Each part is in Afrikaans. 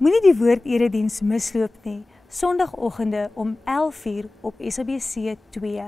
Moenie die woord erediens misloop nie. Sondagoggende om 11:00 op SABC 2.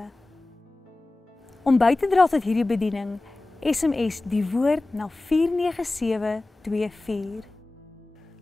Om by te dra tot hierdie bediening, SMS die woord na 49724.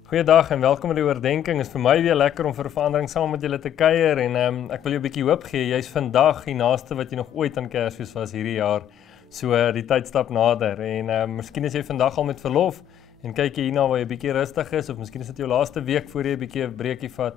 Goeiedag en welkom by die oordeenking. Dit is vir my weer lekker om vir verandering saam met julle te kuier en um, ek wil jou 'n bietjie hoop gee. Jy's vandag die naaste wat jy nog ooit aan Kersfees was hierdie jaar. So die tyd stap nader en um, miskien is jy vandag al met verlof en kyk jy hierna waar jy bietjie rustig is of miskien is dit jou laaste week voor jy 'n bietjie 'n breekie vat.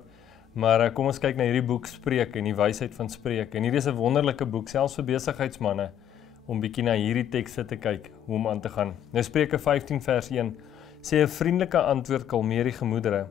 Maar uh, kom ons kyk na hierdie boek Spreuke en die wysheid van Spreuke. En hierdie is 'n wonderlike boek selfs vir besigheidsmense om bietjie na hierdie tekste te kyk hoe om aan te gaan. Nou Spreuke 15 vers 1 sê 'n vriendelike antwoord kalmeer die gemoedere.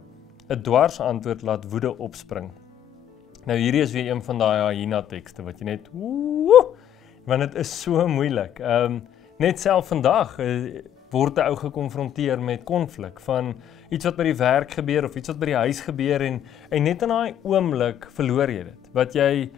'n Dwars antwoord laat woede opspring. Nou hierdie is weer een van daai hyena tekste wat jy net woe, want dit is so moeilik. Ehm um, net self vandag uh, word 'n ou gekonfronteer met konflik van iets wat by die werk gebeur of iets wat by die huis gebeur en en net in daai oomblik verloor jy dit. Wat jy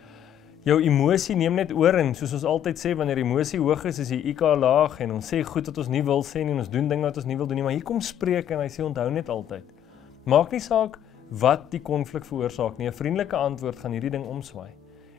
jou emosie neem net oor en soos ons altyd sê wanneer emosie hoog is, is die IQ laag en ons sê goed wat ons nie wil sê nie en ons doen dinge wat ons nie wil doen nie, maar hier kom spreek en hy sê onthou net altyd. Maak nie saak wat die konflik veroorsaak nie, 'n vriendelike antwoord gaan hierdie ding omswaai.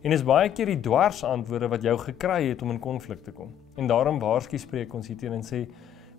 En is baie keer die dwars antwoorde wat jou gekry het om in konflik te kom. En daarom waarsku spreek ons hier teen en sê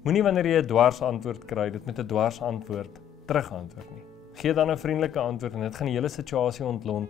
moenie wanneer jy 'n dwars antwoord kry, dit met 'n dwars antwoord terugantwoord nie. Gee dan 'n vriendelike antwoord en dit gaan die hele situasie ontlont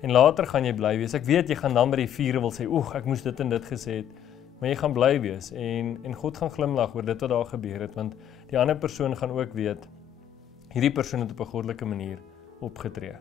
En later gaan jy bly wees. Ek weet jy gaan dan by die vuur wil sê, "Oeg, ek moes dit en dit gesê het." Maar jy gaan bly wees en en God gaan glimlag oor dit wat daar gebeur het want die ander persoon gaan ook weet hierdie persoon het op 'n goddelike manier opgetree.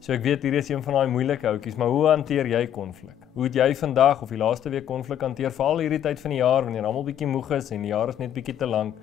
So ek weet hierdie is een van daai moeilike houtjies, maar hoe hanteer jy konflik? Hoe het jy vandag of die laaste week konflik hanteer veral hierdie tyd van die jaar wanneer almal bietjie moeg is en die jaar is net bietjie te lank?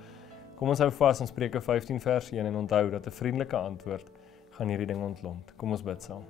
Kom ons hou vas in Spreuke 15 vers 1 en onthou dat 'n vriendelike antwoord gaan hierdie ding ontlont. Kom ons bid saam.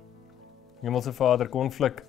Hemelse Vader, konflik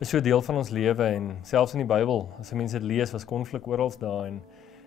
is so deel van ons lewe en selfs in die Bybel, as jy mense dit lees, was konflik oral daar en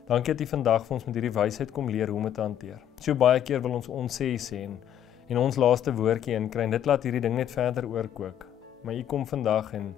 dankie dat jy vandag vir ons met hierdie wysheid kom leer hoe om dit te hanteer. So baie keer wil ons ons sê sê en en ons laaste woordjie inkry en dit laat hierdie ding net verder oorkook. Maar u kom vandag en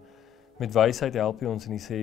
met wysheid help jy ons en jy sê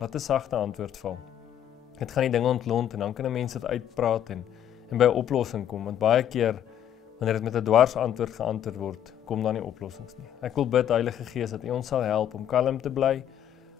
laat 'n sagte antwoord val. Dit gaan die dinge ontlont en dan kan 'n mens dit uitpraat en en by 'n oplossing kom want baie keer wanneer dit met 'n dwars antwoord geantwoord word, kom dan nie oplossings nie. Ek wil bid Heilige Gees dat U ons sal help om kalm te bly,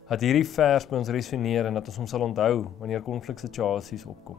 dat hierdie vers by ons resoneer en dat ons hom sal onthou wanneer konfliksituasies opkom.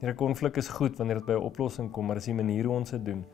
Hierdie konflik is goed wanneer dit by 'n oplossing kom, maar dis die manier hoe ons dit doen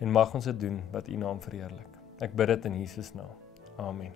en mag ons dit doen wat U naam verheerlik. Ek bid dit in Jesus naam. Amen.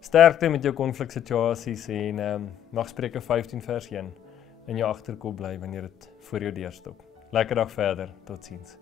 Sterkte met jou konfliksituasies en ehm um, mag Spreuke 15 vers 1 in jou agterkop bly wanneer dit voor jou deurstop. Lekker dag verder. Totsiens.